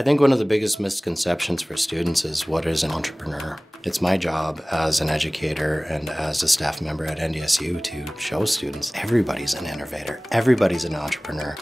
I think one of the biggest misconceptions for students is what is an entrepreneur? It's my job as an educator and as a staff member at NDSU to show students everybody's an innovator, everybody's an entrepreneur.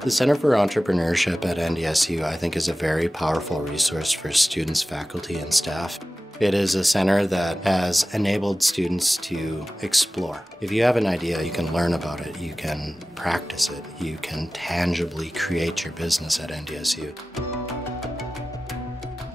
The Center for Entrepreneurship at NDSU I think is a very powerful resource for students, faculty, and staff. It is a center that has enabled students to explore. If you have an idea, you can learn about it, you can practice it, you can tangibly create your business at NDSU.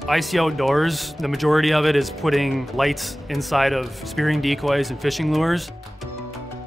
IC Outdoors, the majority of it is putting lights inside of spearing decoys and fishing lures.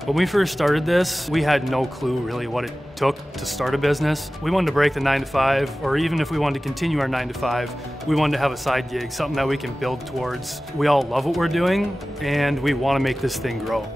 When we first started this, we had no clue really what it took to start a business. We wanted to break the nine to five, or even if we wanted to continue our nine to five, we wanted to have a side gig, something that we can build towards. We all love what we're doing, and we want to make this thing grow.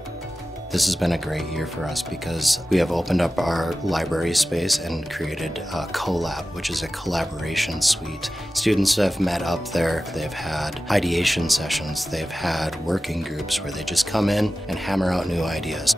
This has been a great year for us because we have opened up our library space and created a CoLab, which is a collaboration suite. Students have met up there, they've had ideation sessions, they've had working groups where they just come in and hammer out new ideas.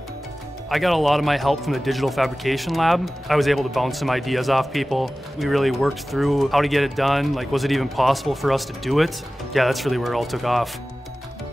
I got a lot of my help from the Digital Fabrication Lab. I was able to bounce some ideas off people. We really worked through how to get it done, like was it even possible for us to do it? Yeah, that's really where it all took off.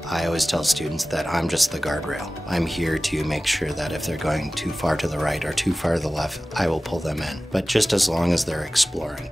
I always tell students that I'm just the guardrail. I'm here to make sure that if they're going too far to the right or too far to the left, I will pull them in, but just as long as they're exploring.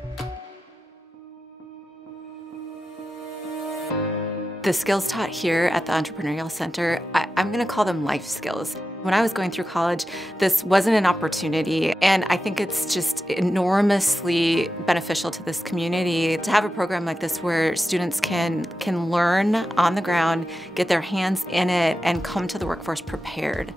The skills taught here at the Entrepreneurial Center, I, am going to call them life skills. When I was going through college, this wasn't an opportunity, and I think it's just enormously beneficial to this community to have a program like this where students can, can learn on the ground, get their hands in it, and come to the workforce prepared.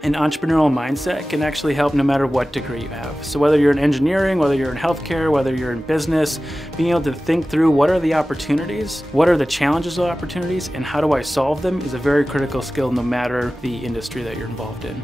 An entrepreneurial mindset can actually help no matter what degree you have. So whether you're in engineering, whether you're in healthcare, whether you're in business, being able to think through what are the opportunities, what are the challenges of opportunities, and how do I solve them is a very critical skill no matter the industry that you're involved in.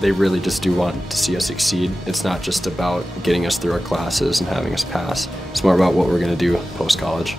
They really just do want to see us succeed. It's not just about getting us through our classes and having us pass. It's more about what we're going to do post-college.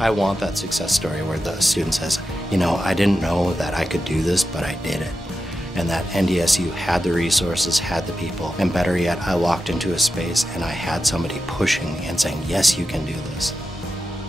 I want that success story where the student says, you know, I didn't know that I could do this, but I did it. And that NDSU had the resources, had the people, and better yet, I walked into a space and I had somebody pushing and saying, yes, you can do this.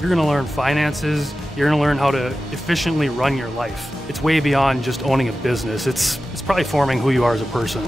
You're gonna learn finances, you're gonna learn how to efficiently run your life. It's way beyond just owning a business. It's, it's probably forming who you are as a person.